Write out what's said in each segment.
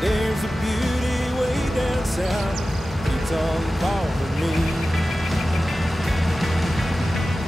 There's a beauty way down south, keeps on calling me.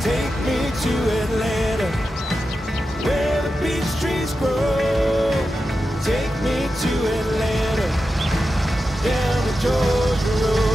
Take me to Atlanta, where the beach trees grow. Take me to Atlanta, down the Georgia Road.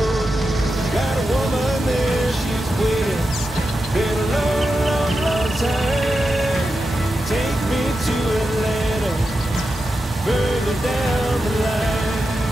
Down the line.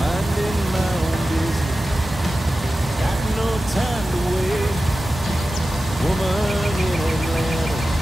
Minding my own business, got no time to wait. Woman in Atlanta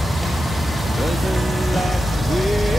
doesn't like to.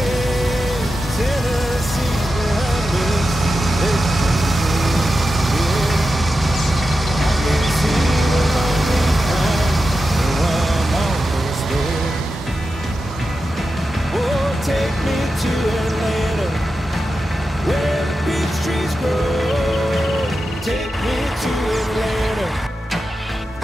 Beach. Take me to Atlanta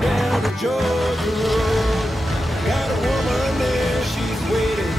down the Georgia Road. Got a woman there, she's waiting.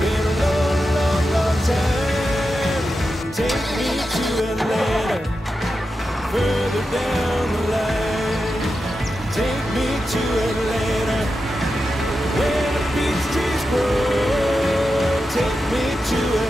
Been a long, long, long time. Take me to Atlanta, further down the line. Take me to Atlanta, where the beach trees grow. Take me to Atlanta,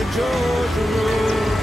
the Georgia Road.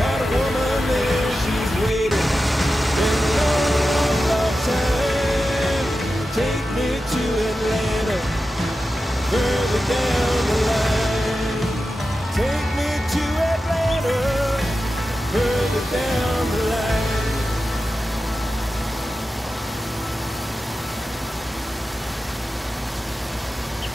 Got a woman there, she's waiting. Been a long, long time. Take me to Atlanta, further down the line. Take me to Atlanta, further down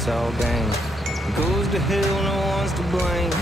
it's all. Goes to hell, no one's to blame.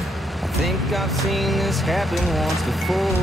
I think I've seen this happen once before.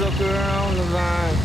Sucker on the vine.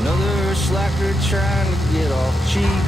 Another slacker trying to get off cheap.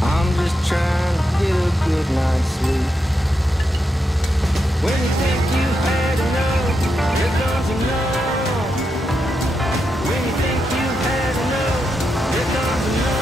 I'm just trying to get a good night's sleep. When you think you've had enough, here comes enough. When you think you've had enough, here comes enough.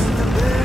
in the bed.